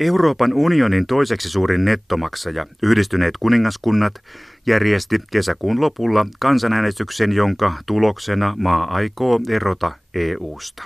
Euroopan unionin toiseksi suurin nettomaksaja, yhdistyneet kuningaskunnat, järjesti kesäkuun lopulla kansanäänestyksen, jonka tuloksena maa aikoo erota EUsta.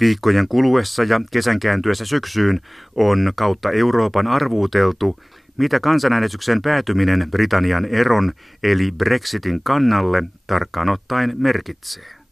Viikkojen kuluessa ja kesän kääntyessä syksyyn on kautta Euroopan arvuuteltu, mitä kansanäänestyksen päätyminen Britannian eron eli Brexitin kannalle tarkkaan ottaen merkitsee.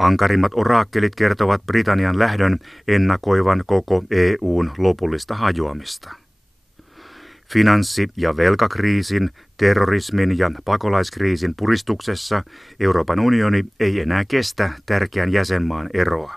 Ankarimmat oraakkelit kertovat Britannian lähdön ennakoivan koko EUn lopullista hajoamista. Finanssi- ja velkakriisin, terrorismin ja pakolaiskriisin puristuksessa Euroopan unioni ei enää kestä tärkeän jäsenmaan eroa.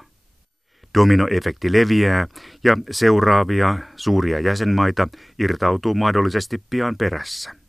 Dominoefekti leviää ja seuraavia suuria jäsenmaita irtautuu mahdollisesti pian perässä.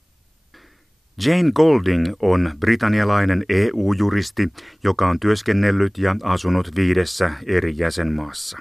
Jane Golding on britannialainen EU-juristi, joka on työskennellyt ja asunut viidessä eri jäsenmaassa.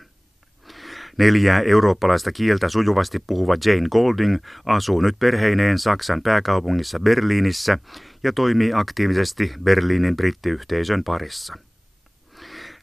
Neljää eurooppalaista kieltä sujuvasti puhuva Jane Golding asuu nyt perheineen Saksan pääkaupungissa Berliinissä ja toimii aktiivisesti Berliinin brittiyhteisön parissa.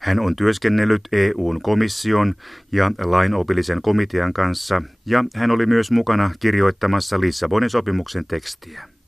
Hän on työskennellyt EUn komission ja lainopillisen komitean kanssa ja hän oli myös mukana kirjoittamassa Lissabonin sopimuksen tekstiä.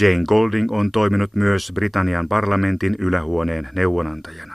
Jane Golding on toiminut myös Britannian parlamentin ylähuoneen neuvonantajana.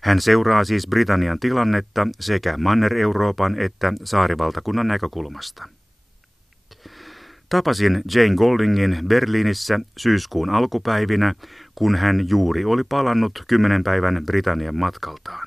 Hän seuraa siis Britannian tilannetta sekä Manner-Euroopan että saarivaltakunnan näkökulmasta. Tapasin Jane Goldingin Berliinissä syyskuun alkupäivinä, kun hän juuri oli palannut kymmenen päivän Britannian matkaltaan.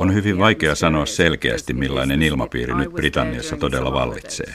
On hyvin vaikea sanoa selkeästi, millainen ilmapiiri nyt Britanniassa todella vallitsee.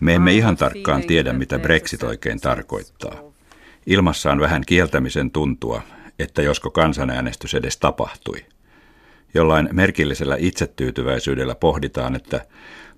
Me emme ihan tarkkaan tiedä, mitä Brexit oikein tarkoittaa. Ilmassa on vähän kieltämisen tuntua, että josko kansanäänestys edes tapahtui. Jollain merkillisellä itsetyytyväisyydellä pohditaan, että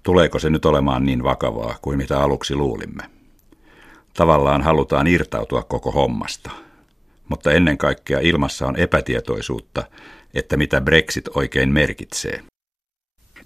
tuleeko se nyt olemaan niin vakavaa kuin mitä aluksi luulimme. Tavallaan halutaan irtautua koko hommasta – mutta ennen kaikkea ilmassa on epätietoisuutta, että mitä Brexit oikein merkitsee.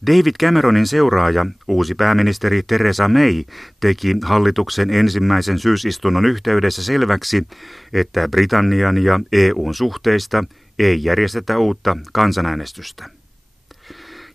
David Cameronin seuraaja, uusi pääministeri Theresa May, teki hallituksen ensimmäisen syysistunnon yhteydessä selväksi, että Britannian ja EUn suhteista ei järjestetä uutta kansanäänestystä.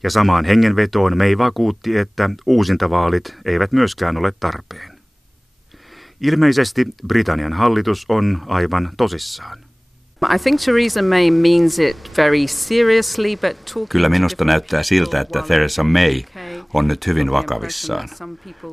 Ja samaan hengenvetoon May vakuutti, että uusintavaalit eivät myöskään ole tarpeen. Ilmeisesti Britannian hallitus on aivan tosissaan. Kyllä minusta näyttää siltä, että Theresa May on nyt hyvin vakavissaan.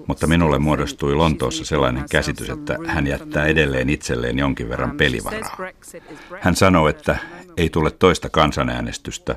Mutta minulle muodostui Lontoossa sellainen käsitys, että hän jättää edelleen itselleen jonkin verran um, pelivaraa. Hän sanoi, että ei tule toista kansanäänestystä,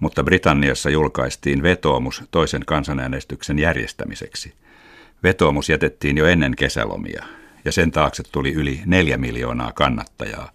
mutta Britanniassa julkaistiin vetoomus toisen kansanäänestyksen järjestämiseksi – Vetoomus jätettiin jo ennen kesälomia ja sen taakse tuli yli neljä miljoonaa kannattajaa,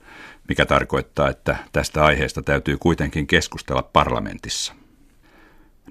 mikä tarkoittaa, että tästä aiheesta täytyy kuitenkin keskustella parlamentissa.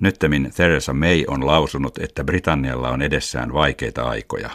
Nyttemmin Theresa May on lausunut, että Britannialla on edessään vaikeita aikoja.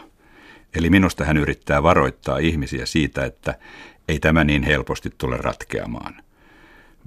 Eli minusta hän yrittää varoittaa ihmisiä siitä, että ei tämä niin helposti tule ratkeamaan.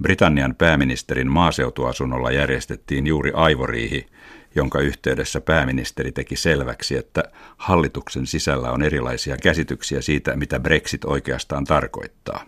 Britannian pääministerin maaseutuasunnolla järjestettiin aivoriihi, aivoriihi, jonka yhteydessä pääministeri teki selväksi, että hallituksen sisällä on erilaisia käsityksiä siitä, mitä Brexit oikeastaan tarkoittaa.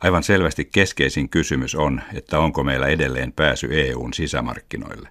Aivan selvästi keskeisin kysymys on, että onko meillä edelleen pääsy EUn sisämarkkinoille.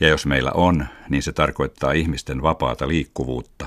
Ja jos meillä on, niin se tarkoittaa ihmisten vapaata liikkuvuutta.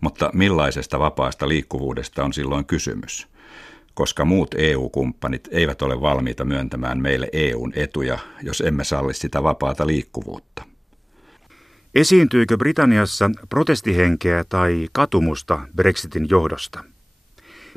Mutta millaisesta vapaasta liikkuvuudesta on silloin kysymys? Koska muut EU-kumppanit eivät ole valmiita myöntämään meille EUn etuja, jos emme salli sitä vapaata liikkuvuutta. Esiintyykö Britanniassa protestihenkeä tai katumusta Brexitin johdosta?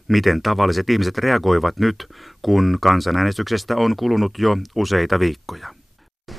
Miten tavalliset ihmiset reagoivat nyt, kun kansanäänestyksestä on kulunut jo useita viikkoja?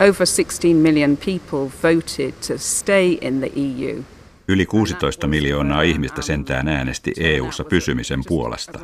Over 16 million people voted to stay in the EU. Yli 16 miljoonaa ihmistä sentään äänesti EU-ssa pysymisen puolesta.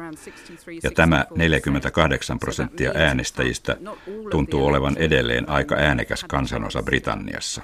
Ja tämä 48 prosenttia äänestäjistä tuntuu olevan edelleen aika äänekäs kansanosa Britanniassa.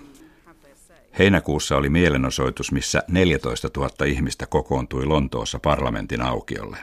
Heinäkuussa oli mielenosoitus, missä 14 000 ihmistä kokoontui Lontoossa parlamentin aukiolle.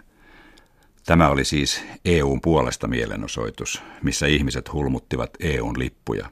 Tämä oli siis EUn puolesta mielenosoitus, missä ihmiset hulmuttivat EUn lippuja.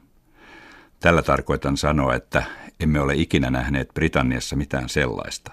Tällä tarkoitan sanoa, että emme ole ikinä nähneet Britanniassa mitään sellaista.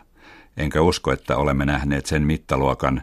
Enkä usko, että olemme nähneet sen mittaluokan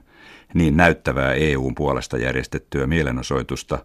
niin näyttävää EUn puolesta järjestettyä mielenosoitusta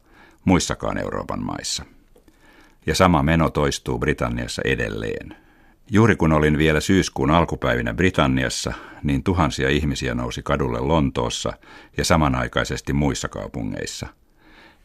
muissakaan Euroopan maissa. Ja sama meno toistuu Britanniassa edelleen. Juuri kun olin vielä syyskuun alkupäivinä Britanniassa, niin tuhansia ihmisiä nousi kadulle Lontoossa ja samanaikaisesti muissa kaupungeissa.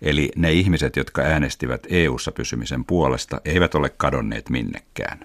Eli ne ihmiset, jotka äänestivät EU-ssa pysymisen puolesta, eivät ole kadonneet minnekään.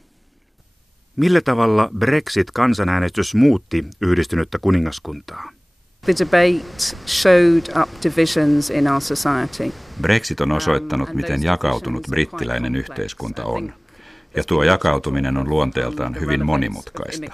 Millä tavalla Brexit-kansanäänestys muutti yhdistynyttä kuningaskuntaa? The debate showed up divisions in our society. Brexit on osoittanut, um, miten jakautunut brittiläinen yhteiskunta on. Ja tuo jakautuminen on luonteeltaan hyvin monimutkaista.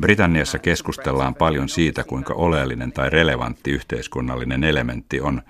Britanniassa keskustellaan paljon siitä, kuinka oleellinen tai relevantti yhteiskunnallinen elementti on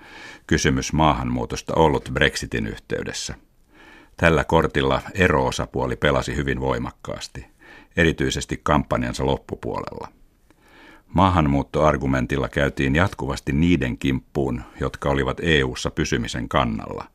kysymys maahanmuutosta ollut Brexitin yhteydessä. Tällä kortilla ero-osapuoli pelasi hyvin voimakkaasti, erityisesti kampanjansa loppupuolella. Maahanmuuttoargumentilla käytiin jatkuvasti niiden kimppuun, jotka olivat EU:ssa pysymisen kannalla.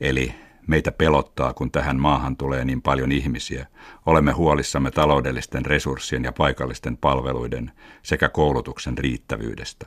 Eli meitä pelottaa, kun tähän maahan tulee niin paljon ihmisiä. Olemme huolissamme taloudellisten resurssien ja paikallisten palveluiden sekä koulutuksen riittävyydestä.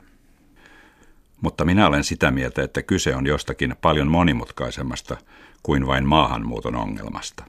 Mutta minä olen sitä mieltä, että kyse on jostakin paljon monimutkaisemmasta kuin vain maahanmuuton ongelmasta.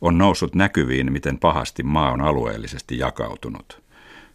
On noussut näkyviin, miten pahasti maa on alueellisesti jakautunut,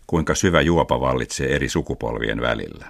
kuinka syvä juopa vallitsee eri sukupolvien välillä.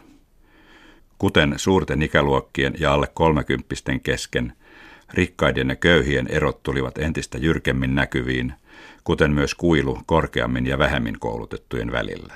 Kuten suurten ikäluokkien ja alle kolmekymppisten kesken, rikkaiden ja köyhien erot tulivat entistä jyrkemmin näkyviin, kuten myös kuilu korkeammin ja vähemmin koulutettujen välillä.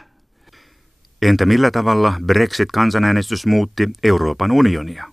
Entä millä tavalla Brexit-kansanäänestys muutti Euroopan unionia?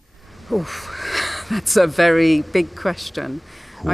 Uff, that's a very big question. Huh,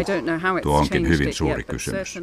tuo onkin hyvin suuri kysymys.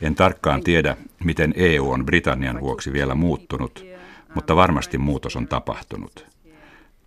En tarkkaan tiedä, miten EU on Britannian vuoksi vielä muuttunut, mutta varmasti muutos on tapahtunut.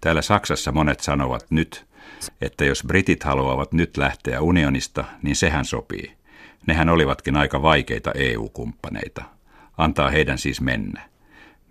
Täällä Saksassa monet sanovat nyt, että jos britit haluavat nyt lähteä unionista, niin sehän sopii. Nehän olivatkin aika vaikeita EU-kumppaneita. Antaa heidän siis mennä.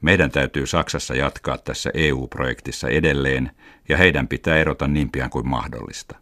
Meidän täytyy Saksassa jatkaa tässä EU-projektissa edelleen, ja heidän pitää erota niin pian kuin mahdollista.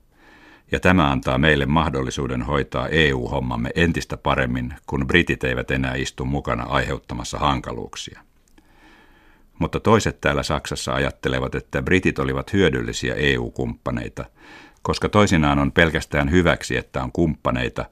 Ja tämä antaa meille mahdollisuuden hoitaa EU-hommamme entistä paremmin, kun britit eivät enää istu mukana aiheuttamassa hankaluuksia. Mutta toiset täällä Saksassa ajattelevat, että britit olivat hyödyllisiä EU-kumppaneita, koska toisinaan on pelkästään hyväksi, että on kumppaneita,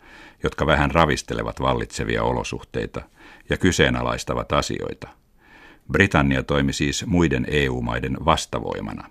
jotka vähän ravistelevat vallitsevia olosuhteita ja kyseenalaistavat asioita. Britannia toimi siis muiden EU-maiden vastavoimana.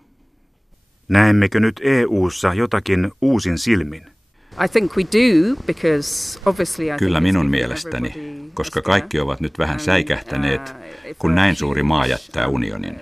Näemmekö nyt EU:ssa jotakin uusin silmin? Kyllä minun mielestäni, koska kaikki ovat nyt vähän säikähtäneet, uh, kun näin suuri maa jättää unionin.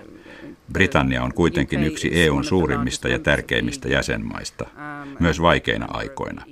Britannia on kuitenkin yksi EUn suurimmista ja tärkeimmistä jäsenmaista, um, myös vaikeina aikoina. E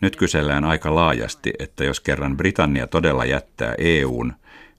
nyt kysellään aika laajasti, että jos kerran Britannia todella jättää EUn,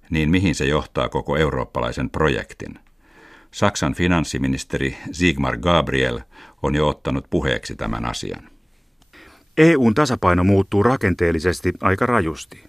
niin mihin se johtaa koko eurooppalaisen projektin? Saksan finanssiministeri Sigmar Gabriel on jo ottanut puheeksi tämän asian. EUn tasapaino muuttuu rakenteellisesti aika rajusti.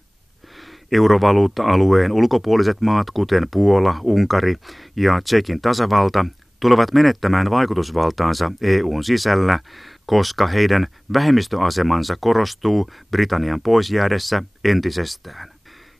Eurovaluutta-alueen ulkopuoliset maat, kuten Puola, Unkari ja Tsekin tasavalta, tulevat menettämään vaikutusvaltaansa EUn sisällä, koska heidän vähemmistöasemansa korostuu Britannian poisjäädessä entisestään.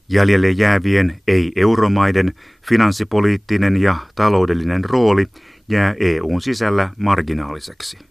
Jäljelle jäävien ei-euromaiden finanssipoliittinen ja taloudellinen rooli jää EUn sisällä marginaaliseksi.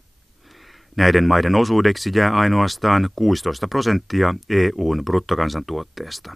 Näiden maiden osuudeksi jää ainoastaan 16 prosenttia EUn bruttokansantuotteesta.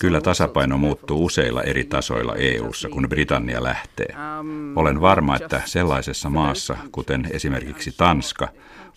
Kyllä tasapaino muuttuu useilla eri tasoilla EU:ssa, kun Britannia lähtee. Um, Olen varma, että sellaisessa maassa, kuten esimerkiksi Tanska,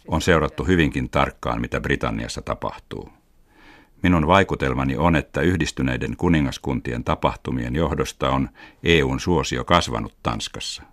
on seurattu hyvinkin tarkkaan, mitä Britanniassa tapahtuu. Minun vaikutelmani on, että yhdistyneiden kuningaskuntien tapahtumien johdosta on EUn suosio kasvanut Tanskassa.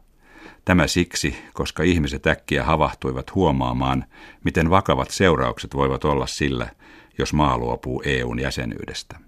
Tämä siksi, koska ihmiset äkkiä havahtuivat huomaamaan, miten vakavat seuraukset voivat olla sillä, jos maa luopuu EUn jäsenyydestä.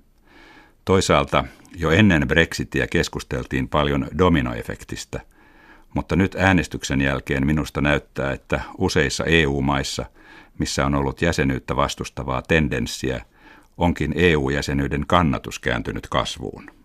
Toisaalta jo ennen Brexitia keskusteltiin paljon dominoefektistä, mutta nyt äänestyksen jälkeen minusta näyttää, että useissa EU-maissa, missä on ollut jäsenyyttä vastustavaa tendenssiä, onkin EU-jäsenyyden kannatus kääntynyt kasvuun.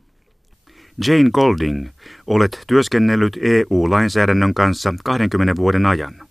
Jane Golding, olet työskennellyt EU-lainsäädännön kanssa 20 vuoden ajan.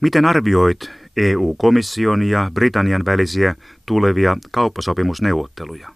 Miten arvioit EU-komission ja Britannian välisiä tulevia kauppasopimusneuvotteluja?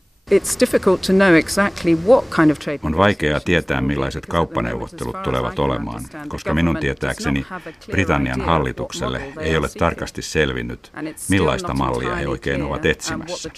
On vaikeaa tietää, millaiset kauppaneuvottelut tulevat olemaan, koska minun tietääkseni Britannian hallitukselle ei ole tarkasti selvinnyt, millaista mallia he oikein ovat etsimässä.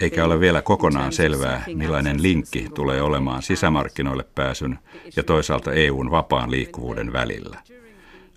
Eikä ole vielä kokonaan selvää, millainen linkki tulee olemaan sisämarkkinoille pääsyn ja toisaalta EUn vapaan liikkuvuuden välillä.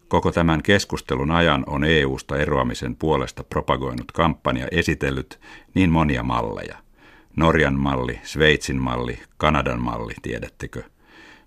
Koko tämän keskustelun ajan on EUsta eroamisen puolesta propagoinut kampanja esitellyt niin monia malleja – Norjan malli, Sveitsin malli, Kanadan malli, tiedättekö?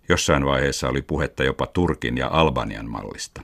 Jossain vaiheessa oli puhetta jopa Turkin ja Albanian mallista.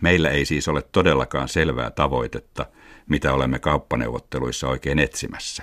Meillä ei siis ole todellakaan selvää tavoitetta, mitä olemme kauppaneuvotteluissa oikein etsimässä.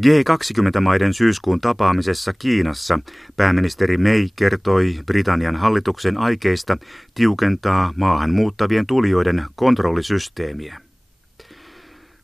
G20-maiden syyskuun tapaamisessa Kiinassa pääministeri May kertoi Britannian hallituksen aikeista tiukentaa maahan muuttavien tulijoiden kontrollisysteemiä.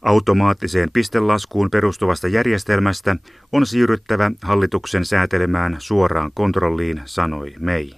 Automaattiseen pistelaskuun perustuvasta järjestelmästä on siirryttävä hallituksen säätelemään suoraan kontrolliin, sanoi May.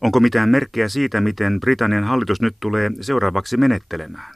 Onko mitään merkkejä siitä, miten Britannian hallitus nyt tulee seuraavaksi menettelemään?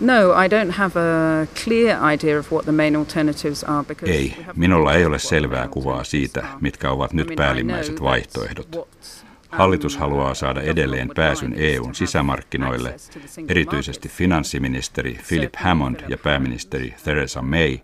No, I don't have a clear idea of what the main alternatives are because Ei, minulla ei ole selvää kuvaa siitä, mitkä ovat nyt päällimmäiset vaihtoehdot. Hallitus haluaa saada edelleen pääsyn EUn sisämarkkinoille, erityisesti finanssiministeri Philip Hammond ja pääministeri Theresa May,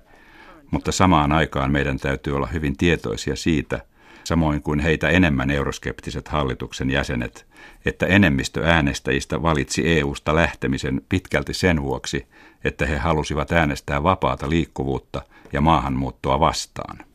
mutta samaan aikaan meidän täytyy olla hyvin tietoisia siitä, samoin kuin heitä enemmän euroskeptiset hallituksen jäsenet, että enemmistö äänestäjistä valitsi EUsta lähtemisen pitkälti sen vuoksi, että he halusivat äänestää vapaata liikkuvuutta ja maahanmuuttoa vastaan.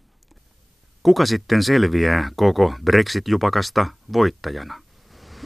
Kuka sitten selviää koko Brexit-jupakasta voittajana?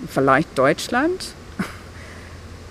Vielleicht Deutschland.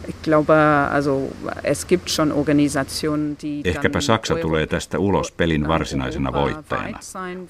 Ich glaube, also es gibt schon Organisationen, die Ehkäpä Saksa tulee tästä ulos pelin varsinaisena voittajana.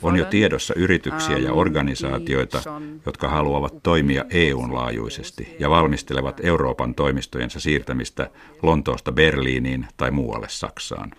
On jo tiedossa yrityksiä ja ähm, organisaatioita, jotka haluavat toimia EUn laajuisesti ja valmistelevat Euroopan toimistojensa siirtämistä Lontoosta Berliiniin tai muualle Saksaan.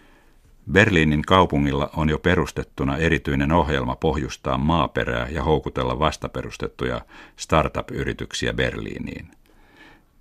Berliinin kaupungilla on jo perustettuna erityinen ohjelma pohjustaa maaperää ja houkutella vastaperustettuja startup-yrityksiä Berliiniin.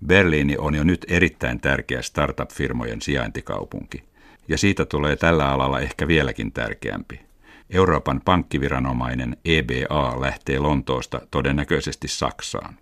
Berliini on jo nyt erittäin tärkeä startup-firmojen sijaintikaupunki, ja siitä tulee tällä alalla ehkä vieläkin tärkeämpi. Euroopan pankkiviranomainen EBA lähtee Lontoosta todennäköisesti Saksaan.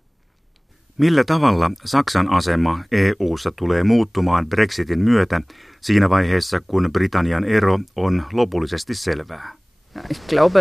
Millä tavalla Saksan asema EU:ssa tulee muuttumaan Brexitin myötä siinä vaiheessa, kun Britannian ero on lopullisesti selvää? Ich glaube,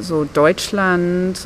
so Deutschland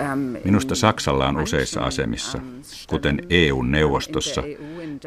ähm, Minusta Saksalla on useissa asemissa, kuten EU-neuvostossa,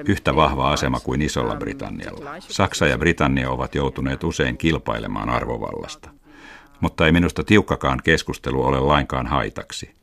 yhtä vahva asema kuin Isolla Britannialla. Saksa ja Britannia ovat joutuneet usein kilpailemaan arvovallasta. Mutta ei minusta tiukkakaan keskustelu ole lainkaan haitaksi.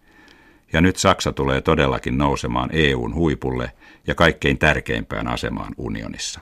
Ja nyt Saksa tulee todellakin nousemaan EUn huipulle ja kaikkein tärkeimpään asemaan unionissa.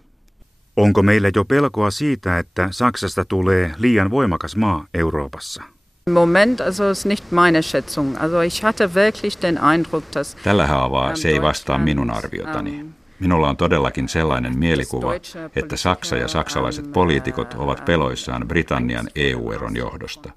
Onko meillä jo pelkoa siitä, että Saksasta tulee liian voimakas maa Euroopassa? Moment, also ist nicht meine Schätzung. Also ich hatte wirklich den Eindruck, dass Tällä haavaa se ei vastaa minun arviotani. Minulla on todellakin sellainen mielikuva, että Saksa ja saksalaiset poliitikot ovat peloissaan Britannian EU-eron johdosta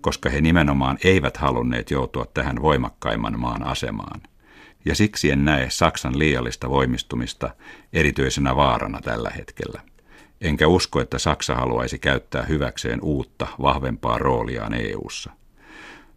koska he nimenomaan eivät halunneet joutua tähän voimakkaimman maan asemaan. Ja siksi en näe Saksan liiallista voimistumista erityisenä vaarana tällä hetkellä. Enkä usko, että Saksa haluaisi käyttää hyväkseen uutta, vahvempaa rooliaan EU:ssa.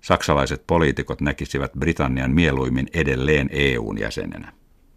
Saksalaiset poliitikot näkisivät Britannian mieluimmin edelleen EUn jäsenenä.